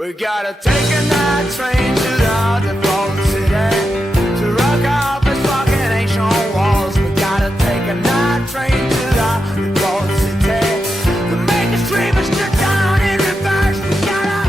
We gotta take a night train to the underground city to rock out the fucking ancient walls. We gotta take a night train to the underground city to make us dream us to down in reverse. We gotta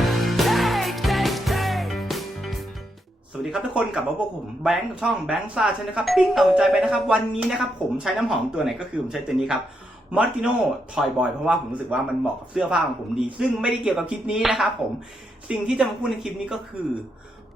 take, take, take. สวัสดีครับทุกคนกลับมาพบกับผมแบงค์ช่องแบงค์ซ่าใช่ไหมครับ ปิ้งเอาใจไปนะครับ วันนี้นะครับผมใช้น้ำหอมตัวไหนก็คือผมใช้ตัวนี้ครับ มอ s ติโน่ทอยบอยเพราะว่าผมรู้สึกว่ามันเหมาะกับเสื้อผ้าของผมดี ซึ่งไม่ได้เกี่ยวกับคลิปนี้นะครับผมสิ่งที่จะมาพูดในคลิปนี้ก็คือ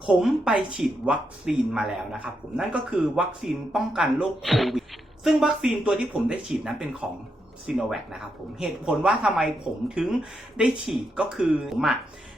ผมไปฉีดวัคซีนมาแล้วนะครับผมนั่นก็คือวัคซีนป้องกันโรคโควิดซึ่งวัคซีนตัวที่ผมได้ฉีดนั้นเป็นของซีโนแวคนะครับผมเหตุผลว่าทำไมผมถึงได้ฉีดก็คือผมอะ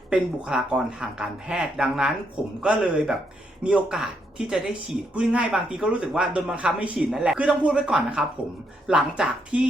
เป็นบุคลากรทางการแพทย์ ดังนั้นผมก็เลยแบบมีโอกาสที่จะได้ฉีดพูดง่ายบางทีก็รู้สึกว่าโดนบังคับไม่ฉีดนั่นแหละ คือต้องพูดไว้ก่อนนะครับผมหลังจากที่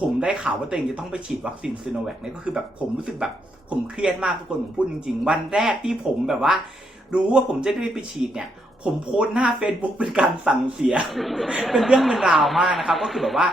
ผมได้ข่าวว่าตัวเองจะต้องไปฉีดวัคซีนซีโนแวคเนี่ยก็คือแบบผมรู้สึกแบบผมเครียดมากทุกคนผมพูดจริง ๆ วันแรกที่ผมแบบว่า รู้ว่าผมจะได้ไปฉีดเนี่ย ผมโพสต์หน้า Facebook เป็นการสั่งเสีย เป็นเรื่องเป็นราวมากนะครับ ก็คือแบบว่า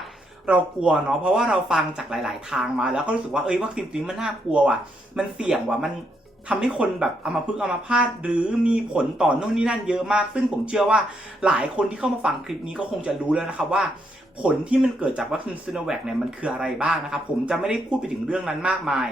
เรากลัวเนาะเพราะว่าเราฟังจากหลาย ๆ ทางมา แล้วก็รู้สึกว่าเอ้ยวัคซีนนี้มันน่ากลัวว่ะมันเสี่ยงว่ะมัน ทำให้คนแบบเอามาพึกษ์เอามาพาดหรือมีผลต่อโน่นนี่นั่นเยอะมาก ซึ่งผมเชื่อว่าหลายคนที่เข้ามาฟังคลิปนี้ก็คงจะรู้แล้วนะครับว่าผลที่มันเกิดจากวัคซีนซีโนแวคเนี่ยมันคืออะไรบ้างนะครับ ผมจะไม่ได้พูดไปถึงเรื่องนั้นมากมาย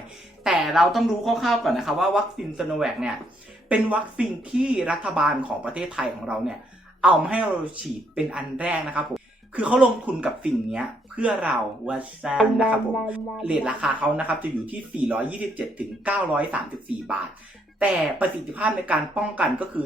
แต่เราต้องรู้คร่าวๆก่อนนะครับว่าวัคซีนซีโนแวคเนี่ยเป็นวัคซีนที่รัฐบาลของประเทศไทยของเราเนี่ยเอามาให้เราฉีดเป็นอันแรกนะครับผม คือเขาลงทุนกับสิ่งเนี้ย เพื่อเราวัซนนะครับผมเรทราคาเขานะครับ จะอยู่ที่ 427 ถึง 934 บาท แต่ประสิทธิภาพในการป้องกันก็คือ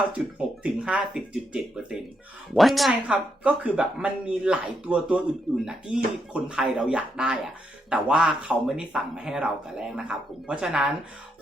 49.6 ถึง 50.7% What? ง่ายๆครับ ก็คือแบบมันมีหลายตัวตัวอื่นๆนะที่คนไทยเราอยากได้อะแต่ว่าเขาไม่ได้สั่งมาให้เราแต่แรกนะครับผม เพราะฉะนั้น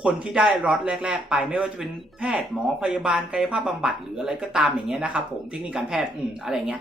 คนที่ได้รอตแรก ๆ ไปไม่ว่าจะเป็นแพทย์หมอพยาบาลกายภาพบำบัดหรืออะไรก็ตามอย่างเงี้ยนะครับผมเทคนิคการแพทย์อืมอะไรเงี้ย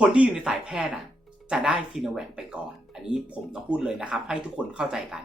คนที่อยู่ในสายแพทย์อะจะได้ซีโนแวคไปก่อน อันนี้ผมต้องพูดเลยนะครับ ให้ทุกคนเข้าใจกัน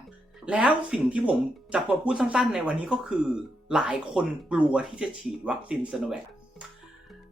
แล้วสิ่งที่ผมจะพูดสั้นๆ ในวันนี้ก็คือ หลายคนกลัวที่จะฉีดวัคซีนซีโนแวค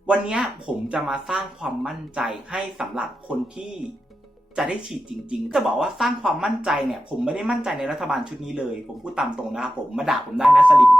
วันนี้ผมจะมาสร้างความมั่นใจให้สำหรับคนที่จะได้ฉีดจริง ๆ จะบอกว่าสร้างความมั่นใจเนี่ย ผมไม่ได้มั่นใจในรัฐบาลชุดนี้เลย ผมพูดตามตรงนะครับผมมาด่าผมได้นะสลิม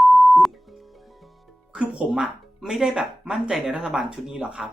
คือผมอะไม่ได้แบบมั่นใจในรัฐบาลชุดนี้หรอกครับ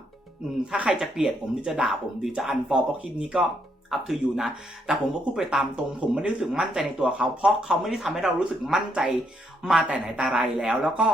ถ้าใครจะเกลียดผมหรือจะด่าผมหรือจะอันฟอร์เพราะคลิปนี้ก็ up to you นะ แต่ผมก็พูดไปตามตรง ผมไม่ได้รู้สึกมั่นใจในตัวเขา เพราะเขาไม่ได้ทำให้เรารู้สึกมั่นใจมาแต่ไหนแต่ไรแล้ว แล้วก็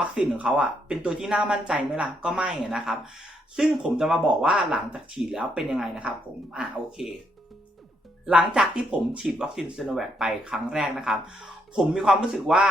วัคซีนของเขาอะ เป็นตัวที่น่ามั่นใจไหมล่ะ ก็ไม่นะครับ ซึ่งผมจะมาบอกว่าหลังจากฉีดแล้วเป็นยังไงนะครับ ผม อะโอเค หลังจากที่ผมฉีดวัคซีนซีโนแวคไปครั้งแรกนะครับ ผมมีความรู้สึกว่า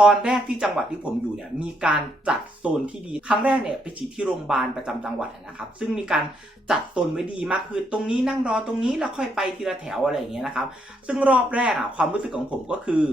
ตอนแรกที่จังหวัดที่ผมอยู่เนี่ยมีการจัดโซนที่ดีครั้งแรกเนี่ยไปฉีดที่โรงพยาบาลประจำจังหวัดนะครับ ซึ่งมีการจัดโซนไว้ดีมากคือตรงนี้นั่งรอตรงนี้แล้วค่อยไปทีละแถวอะไรอย่างเงี้ยนะครับ ซึ่งรอบแรกอะความรู้สึกของผมก็คือ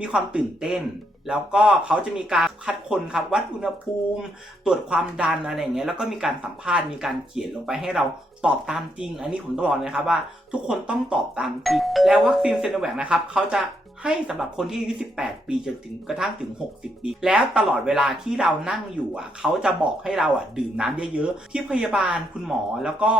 มีความตื่นเต้น แล้วก็เขาจะมีการคัดคนครับวัดอุณหภูมิ ตรวจความดันอะไรอย่างเงี้ยแล้วก็มีการสัมภาษณ์มีการเขียนลงไปให้เราตอบตามจริง อันนี้ผมต้องบอกเลยนะครับว่า ทุกคนต้องตอบตามจริง แล้ววัคซีนเซโนแวคนะครับเขาจะ ให้สำหรับคนที่อายุ18 ปีจนถึงกระทั่งถึง 60 ปี แล้วตลอดเวลาที่เรานั่งอยู่อะเขาจะบอกให้เราอะดื่มน้ำเยอะๆที่พยาบาลคุณหมอแล้วก็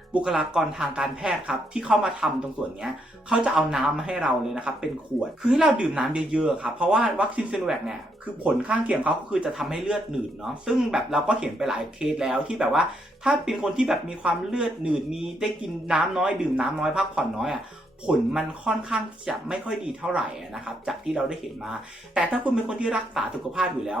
บุคลากรทางการแพทย์ครับ ที่เข้ามาทำตรงส่วนนี้เขาจะเอาน้ำมาให้เราเลยนะครับ เป็นขวด คือให้เราดื่มน้ำเยอะๆครับ เพราะว่าวัคซีนซีโนแวคเนี่ยคือผลข้างเคียงเขาก็คือจะทำให้เลือดหนืดเนาะซึ่งแบบเราก็เห็นไปหลายเคสแล้วที่แบบว่า ถ้าเป็นคนที่แบบมีความเลือดหนืดมีได้กินน้ำน้อยดื่มน้ำน้อยพักผ่อนน้อยอะ ผลมันค่อนข้างจะไม่ค่อยดีเท่าไหร่นะครับ จากที่เราได้เห็นมา แต่ถ้าคุณเป็นคนที่รักษาสุขภาพอยู่แล้ว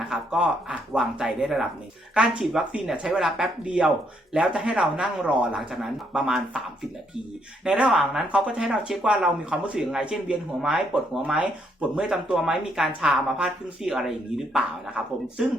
นะครับ ก็วางใจได้ระดับหนึ่งการฉีดวัคซีนเนี่ยใช้เวลาแป๊บเดียว แล้วจะให้เรานั่งรอหลังจากนั้นประมาณ 30 นาที ในระหว่างนั้นเขาก็จะให้เราเช็คว่าเรามีความรู้สึกยังไง เช่นเวียนหัวไหมปวดหัวไหมปวดเมื่อยตามตัวไหมมีการชามาพาดครึ่งซีกอะไรอย่างนี้หรือเปล่านะครับผมซึ่ง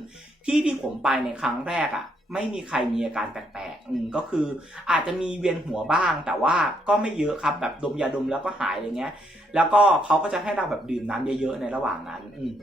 ที่ที่ผมไปในครั้งแรกอะ ไม่มีใครมีอาการแปลกๆอืมก็คืออาจจะมีเวียนหัวบ้าง แต่ว่าก็ไม่เยอะครับแบบดมยาดมแล้วก็หายอะไรเงี้ย แล้วก็เขาก็จะให้เราแบบดื่มน้ำเยอะๆในระหว่างนั้น อืม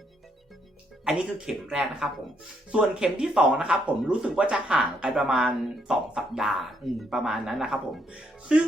อันนี้คือเข็มแรกนะครับผม ส่วนเข็มที่สองนะครับผมรู้สึกว่าจะห่างกันประมาณ 2 สัปดาห์อืมประมาณนั้นนะครับผม ซึ่ง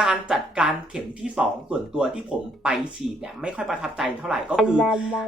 การจัดการเข็มที่ 2 ส่วนตัวที่ผมไปฉีดเนี่ยไม่ค่อยประทับใจเท่าไหร่ก็คือ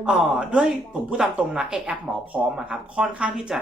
เอ่อด้วยผมพูดตามตรงนะไอแอปหมอพร้อมอะครับค่อนข้างที่จะ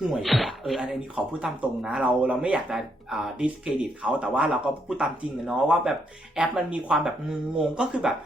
ห่วยอะเอออันนี้ขอพูดตามตรงนะ เราเราไม่อยากจะอ่าดิสเครดิตเขาแต่ว่าเราก็พูดตามจริงเนาะว่าแบบแอปมันมีความแบบงงก็คือแบบ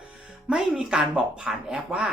ไม่มีการบอกผ่านแอปว่า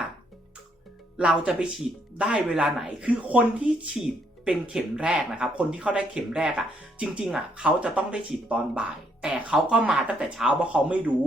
เราจะไปฉีดได้เวลาไหน คือคนที่ฉีดเป็นเข็มแรกนะครับ คนที่เขาได้เข็มแรกอะ่ะ จริง ๆอะเขาจะต้องได้ฉีดตอนบ่าย แต่เขาก็มาตั้งแต่เช้าเพราะเขาไม่รู้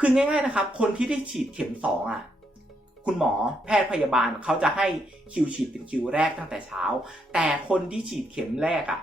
คือง่าย ๆนะครับ คนที่ได้ฉีดเข็มสองอะ คุณหมอแพทย์พยาบาลเขาจะให้คิวฉีดเป็นคิวแรกตั้งแต่เช้า แต่คนที่ฉีดเข็มแรกอะ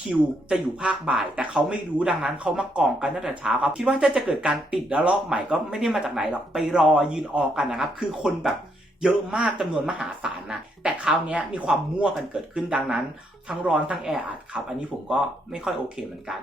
คิวจะอยู่ภาคบ่าย แต่เขาไม่รู้ดังนั้นเขามากองกันตั้งแต่เช้าครับคิดว่าถ้าจะเกิดการติดแล้วลอกใหม่ก็ไม่ได้มาจากไหนหรอกไปรอยืนออกกันนะครับ คือคนแบบเยอะมากจำนวนมหาศาลนะแต่คราวนี้มีความมั่วกันเกิดขึ้นดังนั้น ทั้งร้อนทั้งแออัดครับ อันนี้ผมก็ไม่ค่อยโอเคเหมือนกัน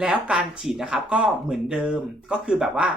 แล้วการฉีดนะครับก็เหมือนเดิมก็คือแบบว่า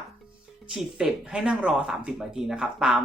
ฉีดเสร็จให้นั่งรอ 30 นาทีนะครับ ตาม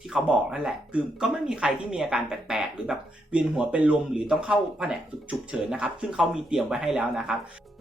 ที่เขาบอกนั่นแหละ คือก็ไม่มีใครที่มีอาการแปลกๆ หรือแบบเวียนหัวเป็นลมหรือต้องเข้าแผนกฉุกเฉินนะครับ ซึ่งเขามีเตรียมไว้ให้แล้วนะครับ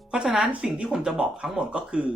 เพราะฉะนั้นสิ่งที่ผมจะบอกทั้งหมดก็คือ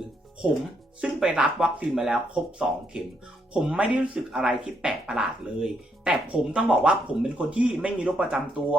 ผมซึ่งไปรับวัคซีนมาแล้วครบ 2 เข็ม ผมไม่ได้รู้สึกอะไรที่แปลกประหลาดเลย แต่ผมต้องบอกว่าผมเป็นคนที่ไม่มีโรคประจำตัว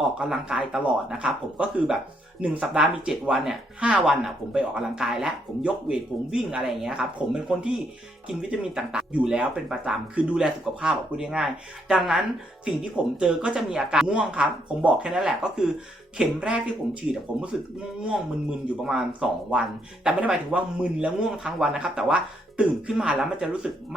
ออกกำลังกายตลอดนะครับ ผมก็คือแบบ 1สัปดาห์มี 7 วันเนี่ยห้าวันอะผมไปออกกำลังกายและผมยกเวทผมวิ่งอะไรอย่างเงี้ยครับผมเป็นคนที่กินวิตามินต่างๆ อยู่แล้วเป็นประจำคือดูแลสุขภาพอะพูดง่ายๆดังนั้นสิ่งที่ผมเจอก็จะมีอาการง่วงครับ ผมบอกแค่นั้นแหละก็คือ เข็มแรกที่ผมฉีดผมรู้สึกง่วงๆมึนๆอยู่ประมาณ 2 วัน แต่ไม่ได้หมายถึงว่ามึนและง่วงทั้งวันนะครับ แต่ว่าตื่นขึ้นมาแล้วมันจะรู้สึกไ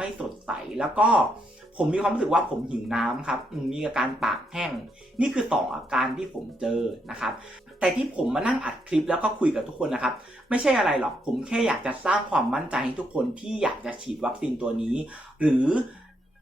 ม่สดใสแล้วก็ผมมีความรู้สึกว่าผมหิวน้ำครับมมีอาการปากแห้ง นี่คือ 2 อาการที่ผมเจอนะครับ แต่ที่ผมมานั่งอัดคลิปแล้วก็คุยกับทุกคนนะครับ ไม่ใช่อะไรหรอก ผมแค่อยากจะสร้างความมั่นใจให้ทุกคนที่อยากจะฉีดวัคซีนตัวนี้ หรือ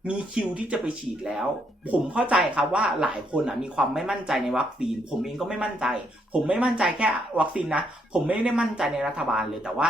มีคิวที่จะไปฉีดแล้ว ผมเข้าใจครับว่าหลายคนอะมีความไม่มั่นใจในวัคซีน ผมเองก็ไม่มั่นใจ ผมไม่มั่นใจแค่วัคซีนนะ ผมไม่ได้มั่นใจในรัฐบาลเลยแต่ว่า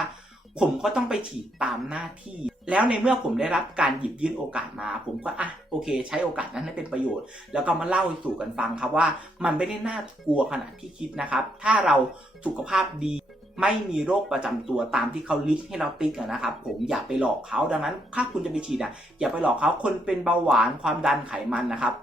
ผมก็ต้องไปฉีดตามหน้าที่ แล้วในเมื่อผมได้รับการหยิบยื่นโอกาสมา ผมก็อะโอเค ใช้โอกาสนั้นให้เป็นประโยชน์ แล้วก็มาเล่าสู่กันฟังครับว่า มันไม่ได้น่ากลัวขนาดที่คิดนะครับ ถ้าเราสุขภาพดีไม่มีโรคประจำตัวตามที่เขาลิสต์ให้เราติ๊กนะครับ ผมอย่าไปหลอกเขาดังนั้น ถ้าคุณจะไปฉีดอะอย่าไปหลอกเขาคนเป็นเบาหวานความดันไขมันนะครับ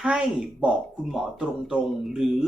ให้บอกคุณหมอตรงๆ หรือ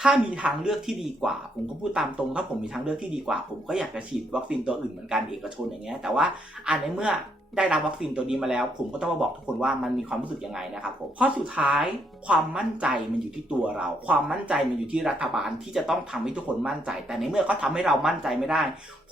ถ้ามีทางเลือกที่ดีกว่า ผมก็พูดตามตรง ถ้าผมมีทางเลือกที่ดีกว่า ผมก็อยากจะฉีดวัคซีนตัวอื่นเหมือนกันเอกชนอย่างเงี้ยแต่ว่าอันในเมื่อได้รับวัคซีนตัวนี้มาแล้ว ผมก็ต้องมาบอกทุกคนว่ามันมีความรู้สึกยังไงนะครับผมเพราะสุดท้ายความมั่นใจมันอยู่ที่ตัวเรา ความมั่นใจมันอยู่ที่รัฐบาลที่จะต้องทำให้ทุกคนมั่นใจ แต่ในเมื่อเขาทาให้เรามั่นใจไม่ได้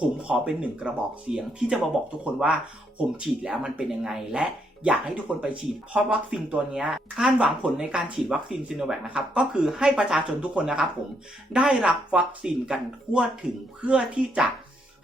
ผมขอเป็นหนึ่งกระบอกเสียงที่จะมาบอกทุกคนว่า ผมฉีดแล้วมันเป็นยังไงและ อยากให้ทุกคนไปฉีด เพราะวัคซีนตัวนี้ยการหวังผลในการฉีดวัคซีนซิโนแวคนะครับก็คือให้ประชาชนทุกคนนะครับผมได้รับวัคซีนกันทั่วถึงเพื่อที่จะ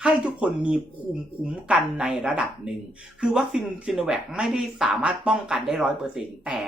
ให้ทุกคนมีภูมิคุ้มกันในระดับหนึ่ง คือวัคซีนซิโนแวคไม่ได้สามารถป้องกันได้ร้อยเปอร์เซ็นต์แต่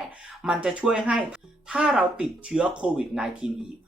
มันจะช่วยให้ถ้าเราติดเชื้อโควิด -19 อีก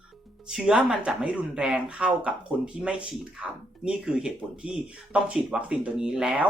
เชื้อมันจะไม่รุนแรงเท่ากับคนที่ไม่ฉีดครับ นี่คือเหตุผลที่ต้องฉีดวัคซีนตัวนี้แล้ว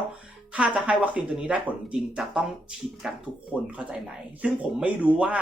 ถ้าจะให้วัคซีนตัวนี้ได้ผลจริงจะต้องฉีดกันทุกคนเข้าใจไหม ซึ่งผมไม่รู้ว่า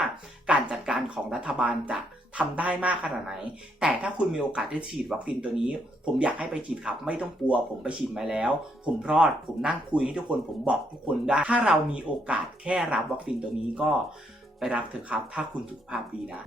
การจัดการของรัฐบาลจะทำได้มากขนาดไหน แต่ถ้าคุณมีโอกาสได้ฉีดวัคซีนตัวนี้ ผมอยากให้ไปฉีดครับ ไม่ต้องกลัว ผมไปฉีดมาแล้ว ผมรอด ผมนั่งคุยให้ทุกคน ผมบอกทุกคนได้ ถ้าเรามีโอกาสแค่รับวัคซีนตัวนี้ก็ไปรับเถอะครับ ถ้าคุณสุขภาพดีนะ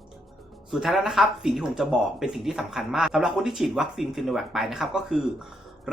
สุดท้ายแล้วนะครับ สิ่งที่ผมจะบอกเป็นสิ่งที่สำคัญมากสำหรับคนที่ฉีดวัคซีนซิโนแวคไปนะครับก็คือ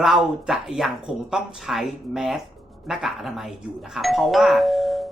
เราจะยังคงต้องใช้แมส หน้ากากอนามัยอยู่นะครับ เพราะว่า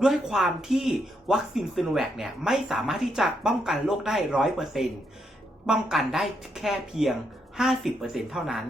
ด้วยความที่วัคซีนซิโนแวคเนี่ยไม่สามารถที่จะป้องกันโรคได้ร้อยเปอร์เซ็นต์ป้องกันได้แค่เพียง 50%เท่านั้น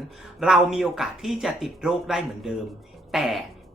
เรามีโอกาสที่จะติดโรคได้เหมือนเดิม แต่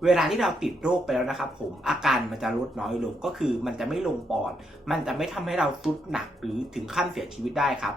เวลาที่เราติดโรคไปแล้วนะครับ ผมอาการมันจะลดน้อยลงก็คือมันจะไม่ลงปอด มันจะไม่ทำให้เราสุดหนักหรือถึงขั้นเสียชีวิตได้ครับ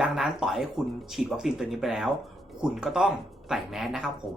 ดังนั้นต่อให้คุณฉีดวัคซีนตัวนี้ไปแล้ว คุณก็ต้องใส่แมสนะครับผม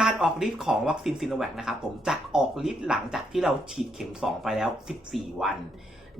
การออกฤทธิ์ของวัคซีนซิโนแวคนะครับผมจะออกฤทธิ์หลังจากที่เราฉีดเข็ม 2 ไปแล้ว 14 วัน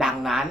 ดังนั้น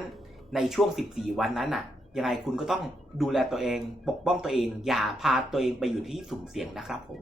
ในช่วง 14 วันนั้นน่ะยังไงคุณก็ต้องดูแลตัวเอง ปกป้องตัวเอง อย่าพาตัวเองไปอยู่ที่สุ่มเสี่ยงนะครับผม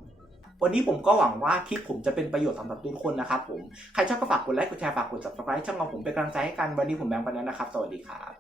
วันนี้ผมก็หวังว่าคลิปผมจะเป็นประโยชน์สำหรับทุกคนนะครับผม ใครชอบก็ฝากกดไลค์ กดแชร์ ฝากกด subscribe ช่องของผมเป็นกำลังใจให้กัน วันนี้ผมแบงค์ปานันนะครับ สวัสดีครับ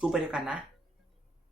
สู้ไปด้วยกันนะ